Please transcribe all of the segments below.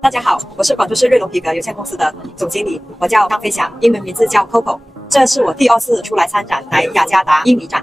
大家好，我是广州市瑞龙皮革有限公司的总经理，我叫张飞翔，英文名字叫 Coco。这是我第二次出来参展，来雅加达印尼展。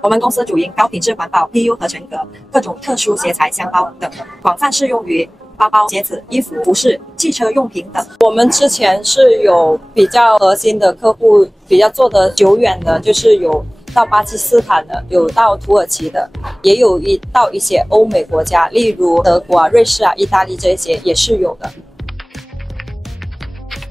我们公司主营高品质环保 PU 合成革、各种特殊鞋材箱包等，广泛适用于包包、鞋子、衣服、服饰、汽车用品等。我们之前是有比较核心的客户，比较做的久远的，就是有到巴基斯坦的，有到土耳其的，也有一到一些欧美国家，例如德国啊、瑞士啊、意大利这些也是有的。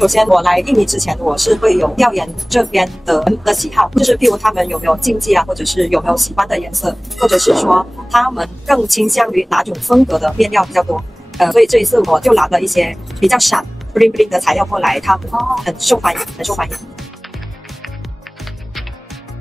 首先，我来印尼之前，我是会有调研这边的的喜好，就是譬如他们有没有禁忌啊，或者是有没有喜欢的颜色，或者是说他们更倾向于哪种风格的面料比较多。呃，所以这一次我就拿了一些比较闪 bling bling 的材料过来，它很受欢迎，很受欢迎。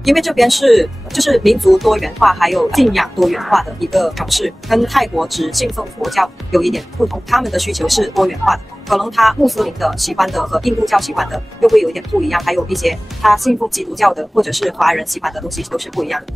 因为这边是就是民族多元化，还有信仰多元化的一个城市，跟泰国只信奉佛教有一点不同，他们的需求是多元化的，可能他穆斯林的喜欢的和印度教喜欢的又会有一点不一样，还有一些他信奉基督教的或者是华人喜欢的东西都是不一样的。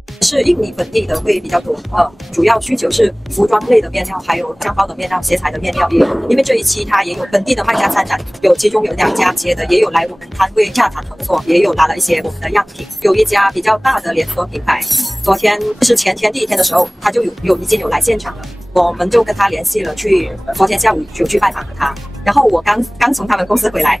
是印尼本地的会比较多，呃，主要需求是服装类的面料，还有箱包的面料、鞋材的面料也。因为这一期它也有本地的卖家参展，有其中有两家接的，也有来我们摊位洽谈合作，也有拿了一些我们的样品。有一家比较大的连锁品牌，昨天是前天第一天的时候，他就有有已经有来现场了，我们就跟他联系了，去昨天下午有去拜访了他，然后我刚刚从他们公司回来。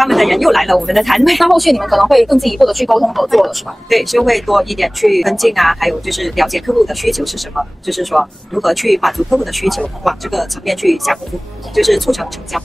他们的人又来了我们的摊位，那后续你们可能会更进一步的去沟通合作了，是吧？对，就会多一点去跟进啊，还有就是了解客户的需求是什么，就是说如何去满足客户的需求，往这个层面去下功夫，就是促成成交。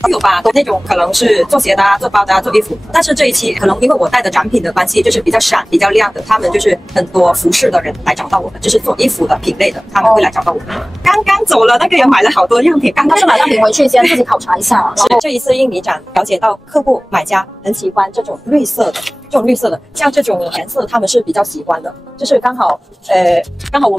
都有吧，都那种可能是做鞋的啊，做包的啊，做衣服。但是这一期可能因为我带的展品的关系，就是比较闪、比较亮的，他们就是很多服饰的人来找到我们，就是做衣服的品类的，他们会来找到我们。刚刚走了那个人买了好多样品，刚刚是买样品回去先自己考察一下。是 这一次印尼展了解到客户买家很喜欢这种绿色的。这种绿色的，像这种颜色，他们是比较喜欢的，就是刚好，呃，刚好我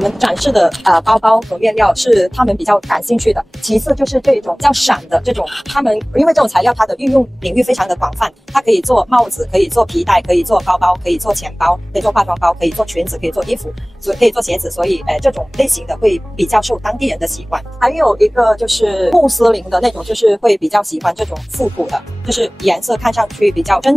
们展示的呃包包和面料是他们比较感兴趣的。其次就是这种较闪的这种，他们因为这种材料它的运用领域非常的广泛，它可以做帽子，可以做皮带，可以做包包，可以做钱包，可以做化妆包，可以做裙子，可以做衣服，所以可以做鞋子，所以呃这种类型的会比较受当地人的喜欢。还有一个就是穆斯林的那种，就是会比较喜欢这种复古的，就是颜色看上去比较真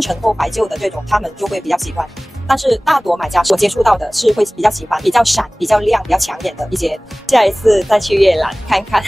诚或怀旧的这种，他们。就会比较喜欢，但是大多买家所接触到的是会比较喜欢比较闪、比较亮、比较抢眼的一些。下一次再去越南看看。